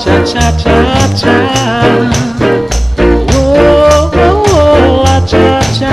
cha cha cha cha. Whoa, whoa, whoa, la cha cha,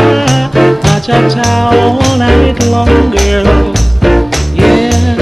la cha cha all night long, girl. Yeah.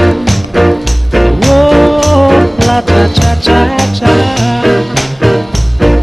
Whoa, la cha cha cha cha.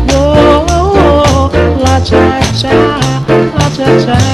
Whoa, la cha cha, la cha cha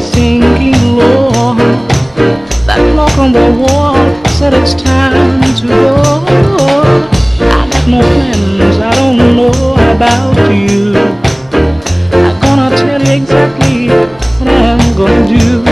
is sinking low. That clock on the wall said it's time to go. I got no plans, I don't know about you. I'm gonna tell you exactly what I'm gonna do.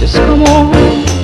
Just come on,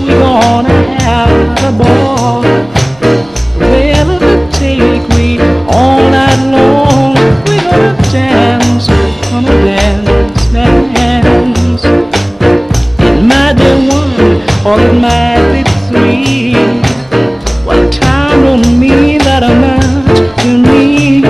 we're gonna have a ball. Well, take me all night long, we're gonna dance, gonna dance, dance. It might be three. Well, time don't mean that much to me.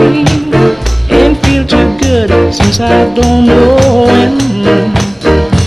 Ain't feel too good since I don't know when.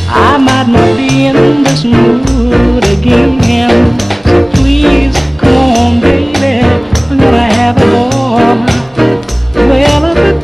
I might not be in this mood again. So please, come baby, gonna have a ball.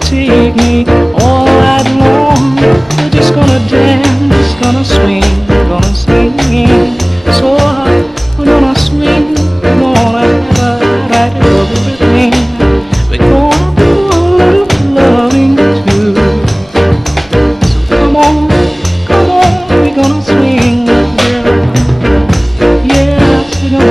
Take me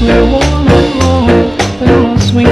the warm, warm, warm, sweet.